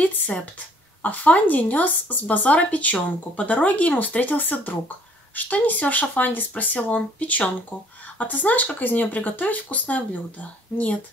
Рецепт. Афанди нес с базара печенку. По дороге ему встретился друг. «Что несешь, Афанди?» – спросил он. «Печенку. А ты знаешь, как из нее приготовить вкусное блюдо?» «Нет».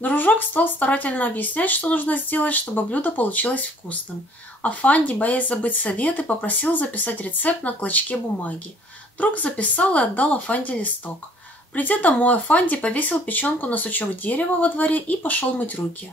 Дружок стал старательно объяснять, что нужно сделать, чтобы блюдо получилось вкусным. Афанди, боясь забыть советы, попросил записать рецепт на клочке бумаги. Друг записал и отдал Афанди листок. Придя домой, Афанди повесил печенку на сучок дерева во дворе и пошел мыть руки.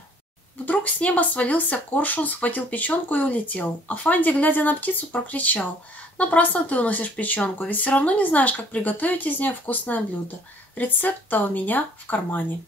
Вдруг с неба свалился коршун, схватил печенку и улетел. Афанди, глядя на птицу, прокричал. «Напрасно ты уносишь печенку, ведь все равно не знаешь, как приготовить из нее вкусное блюдо. Рецепт-то у меня в кармане».